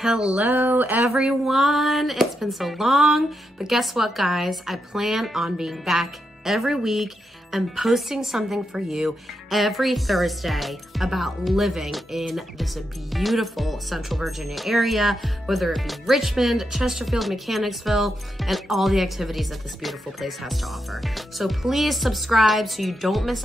Hello, everyone. It's been so long, but guess what, guys? I plan on being back every week and posting something for you every Thursday about living in this beautiful Central Virginia area, whether it be Richmond, Chesterfield, Mechanicsville, and all the activities that this beautiful place has to offer. So please subscribe so you don't miss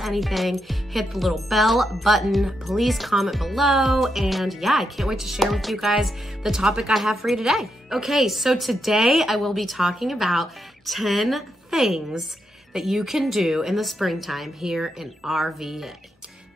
anything. Hit the little bell button. Please comment below. And yeah, I can't wait to share with you guys the topic I have for you today. Okay, so today I will be talking about 10 things that you can do in the springtime here in RVA.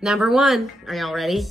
Number one, are y'all ready?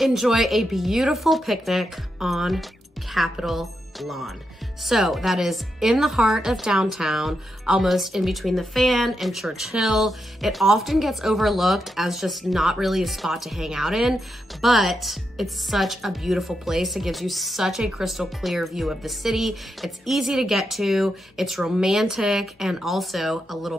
Enjoy a beautiful picnic on Capitol Lawn. So that is in the heart of downtown, almost in between the fan and Church Hill. It often gets overlooked as just not really a spot to hang out in, but it's such a beautiful place. It gives you such a crystal clear view of the city. It's easy to get to, it's romantic, and also a little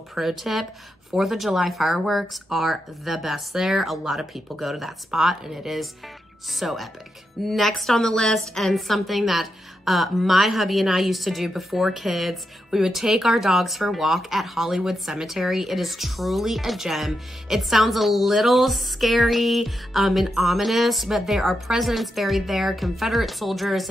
pro tip, Fourth of July fireworks are the best there. A lot of people go to that spot and it is so epic. Next on the list, and something that uh, my hubby and I used to do before kids. We would take our dogs for a walk at Hollywood Cemetery. It is truly a gem. It sounds a little scary um, and ominous, but there are presidents buried there, Confederate soldiers,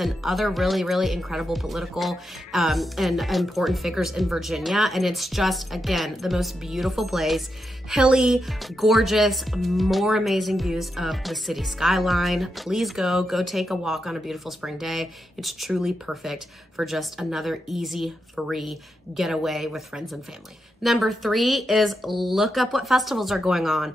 and other really, really incredible political um, and important figures in Virginia. And it's just, again, the most beautiful place. Hilly, gorgeous, more amazing views of the city skyline. Please go, go take a walk on a beautiful spring day. It's truly perfect for just another easy, free getaway with friends and family. Number three is look up what festivals are going on.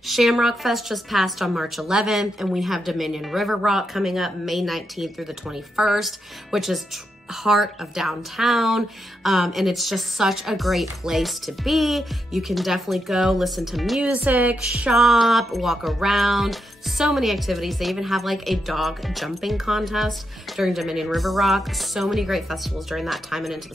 Shamrock Fest just passed on March 11th, and we have Dominion River Rock coming up May 19th through the 21st, which is heart of downtown. Um, and it's just such a great place to be. You can definitely go listen to music, shop, walk around. So many activities. They even have like a dog jumping contest during Dominion River Rock. So many great festivals during that time and into the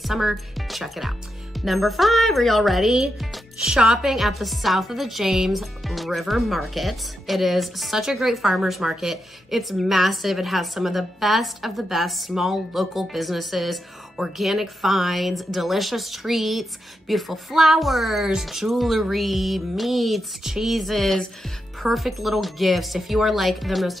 summer. Check it out. Number five, are y'all ready? Shopping at the South of the James River Market. It is such a great farmer's market. It's massive. It has some of the best of the best small local businesses organic finds, delicious treats, beautiful flowers, jewelry, meats, cheeses, perfect little gifts. If you are like the most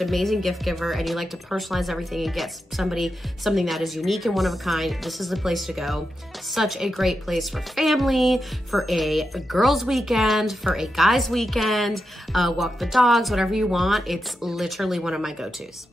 amazing gift giver and you like to personalize everything and get somebody something that is unique and one of a kind, this is the place to go. Such a great place for family, for a, girls' weekend, for a guys' weekend, uh, walk the dogs, whatever you want. It's literally one of my go-tos.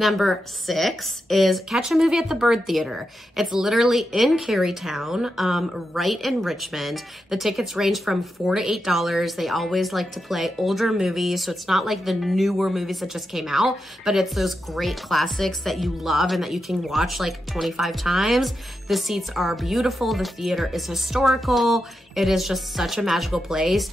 Number six is catch a movie at the Byrd Theater. It's literally in Carytown, um, right in Richmond. The tickets range from four to eight dollars. They always like to play older movies, so it's not like the newer movies that just came out, but it's those great classics that you love and that you can watch like 25 times. The seats are beautiful. The theater is historical. It is just such a magical place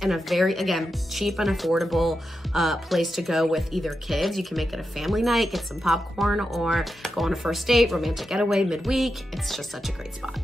and a very, again, cheap and affordable uh, place to go with either kids. You can make it a family night, get some popcorn, or go on a first date, romantic getaway midweek. It's just such a great spot.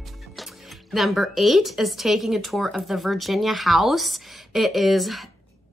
Number eight is taking a tour of the Virginia House. It is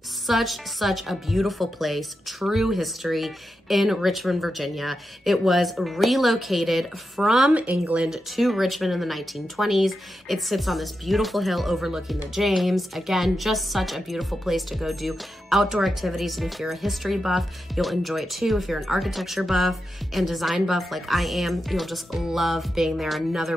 such, such a beautiful place, true history in Richmond, Virginia. It was relocated from England to Richmond in the 1920s. It sits on this beautiful hill overlooking the James. Again, just such a beautiful place to go do outdoor activities. And if you're a history buff, you'll enjoy it too. If you're an architecture buff and design buff like I am, you'll just love being there. Another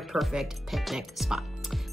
perfect picnic spot.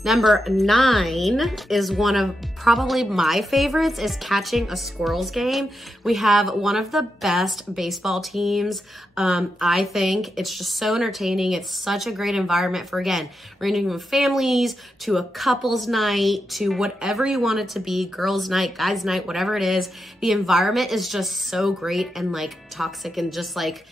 Number nine is one of probably my favorites is catching a squirrels game. We have one of the best baseball teams. Um, I think it's just so entertaining. It's such a great environment for, again, ranging from families to a couples night to whatever you want it to be, girls night, guys night, whatever it is. The environment is just so great and like toxic and just like,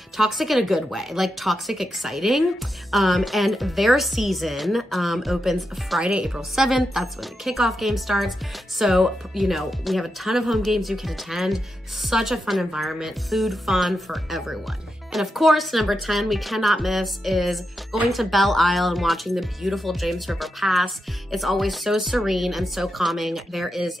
toxic in a good way, like toxic exciting. Um, and their season um, opens Friday, April 7th. That's when the kickoff game starts. So, you know, we have a ton of home games you can attend. Such a fun environment, food fun for everyone. And of course, number 10, we cannot miss is going to Belle Isle and watching the beautiful James River Pass. It's always so serene and so calming. There is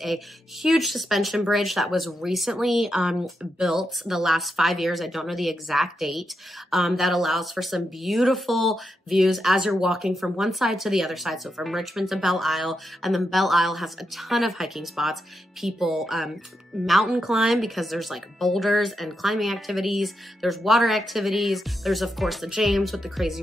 a huge suspension bridge that was recently um, built the last five years. I don't know the exact date um, that allows for some beautiful views as you're walking from one side to the other side. So from Richmond to Belle Isle, and then Belle Isle has a ton of hiking spots. People um, mountain climb because there's like boulders and climbing activities. There's water activities. There's of course the James with the crazy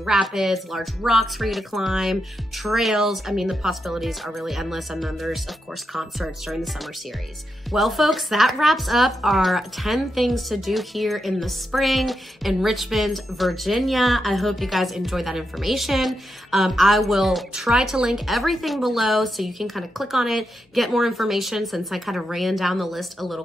rapids, large rocks for you to climb, trails. I mean, the possibilities are really endless. And then there's of course concerts during the summer series. Well, folks, that wraps up our 10 things to do here in the spring in Richmond, Virginia. I hope you guys enjoyed that information. Um, I will try to link everything below so you can kind of click on it, get more information since I kind of ran down the list a little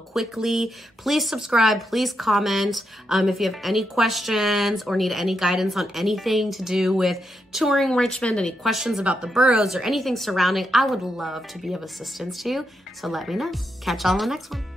quickly. Please subscribe, please comment. Um, if you have any questions or need any guidance on anything to do with touring Richmond, any questions about the boroughs or anything surrounding, I would love to be of assistance to you. So let me know. Catch y'all on the next one.